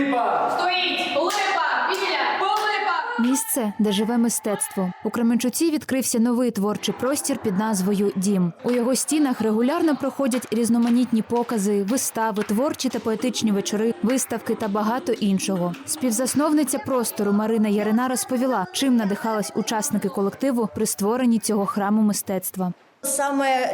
Липа! Стоїть! Липа! Біля! Липа! Місце, де живе мистецтво. У Кременчуці відкрився новий творчий простір під назвою Дім. У його стінах регулярно проходять різноманітні покази, вистави, творчі та поетичні вечори, виставки та багато іншого. Співзасновниця простору Марина Ярина розповіла, чим надихались учасники колективу при створенні цього храму мистецтва. Саме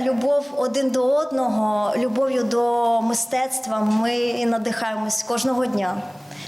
любов один до одного, любов'ю до мистецтва ми надихаємось кожного дня.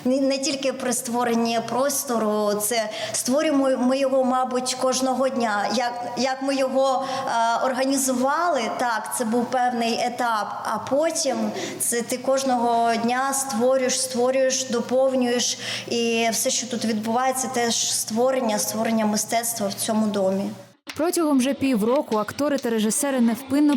Не, не тільки при створенні простору, це створюємо ми його, мабуть, кожного дня. Як, як ми його е, організували, так це був певний етап. А потім це ти кожного дня створюєш, створюєш, доповнюєш, і все, що тут відбувається, теж створення, створення мистецтва в цьому домі. Протягом вже півроку актори та режисери невпинно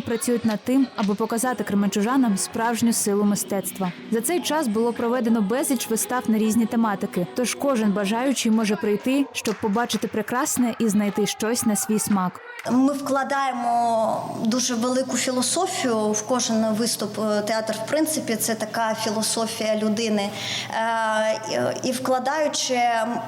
працюють над тим, аби показати кременчужанам справжню силу мистецтва. За цей час було проведено безліч вистав на різні тематики. Тож кожен бажаючий може прийти, щоб побачити прекрасне і знайти щось на свій смак. Ми вкладаємо дуже велику філософію в кожен виступ. Е, Театр, в принципі, це така філософія людини. Е, І вкладаючи,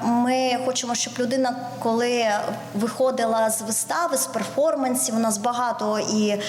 ми хочемо, щоб людина, коли виходила з вистави, з перформансів, у нас багато і е,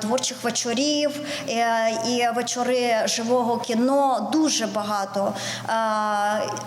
творчих вечорів, е, і вечори живого кіно, дуже багато. Е,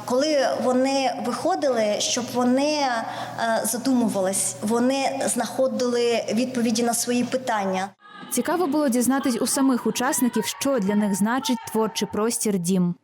Коли вони виходили, щоб вони е, задумувались, вони знаходили відповіді на свої питання. Цікаво було дізнатись у самих учасників, що для них значить творчий простір дім.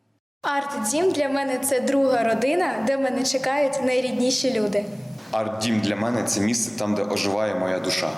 Арт-дім для мене це друга родина, де мене чекають найрідніші люди. Арт-дім для мене це місце там, де оживає моя душа.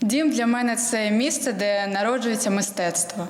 Дім для мене це місце, де народжується мистецтво.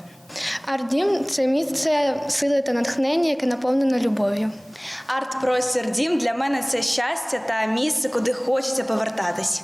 Арт-дім це місце сили та натхнення, яке наповнено любов'ю. Арт-простір дім для мене це щастя та місце, куди хочеться повертатись.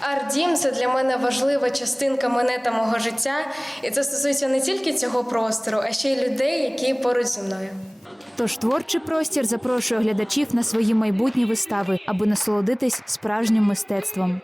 Арт-дім це для мене важлива частинка мене та мого життя, і це стосується не тільки цього простору, а ще й людей, які поруч зі мною. Тож творчий простір запрошує глядачів на свої майбутні вистави, аби насолодитись справжнім мистецтвом.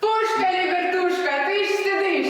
Пушка, лібертушка, ти ж сидиш.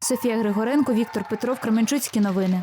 Софія Григоренко, Віктор Петров, Кременчуцькі новини.